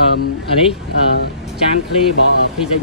អានេះអឺចានឃ្លីរបស់ PZ160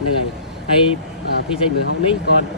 ហ្នឹងហើយហើយ PZ160 នេះគាត់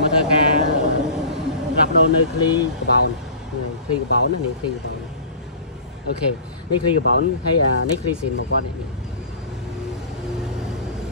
មកធ្វើការផ្លាស់ប្ដូរនៅឃ្លីកបោនឃ្លីកបោននេះឃ្លីកបោនអូខេនេះឃ្លីកបោនហើយអានេះឃ្លីស៊ីនមកគាត់នេះ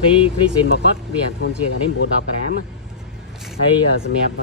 ឃ្លីឃ្លីស៊ីនមកគាត់វាធំជាងអានេះ9 10ក្រាមហើយសម្រាប់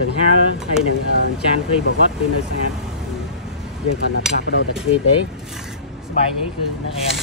កង្ហាលហើយនឹងចានឃ្លីរបស់គាត់គឺនៅស្ងាត់យើងគាត់ណាផ្លាស់ប្ដូរតែឃ្លីទេ ស្បែកនេះគឺនៅអែម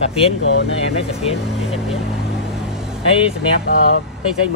សាពៀនក៏នៅអែមដែរសាពៀនសាពៀនហើយសម្រាប់ពេជ្រ160 022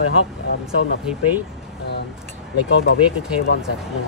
លេខកូដរបស់វាគឺ K1Z ហ្នឹង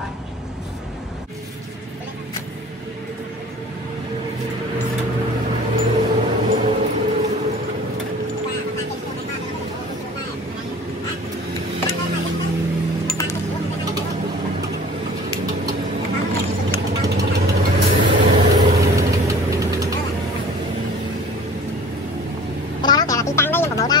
ติดตามได้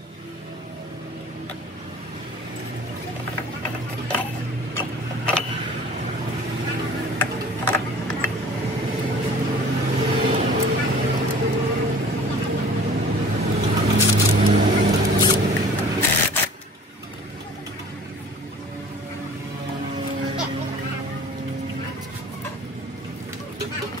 Come on.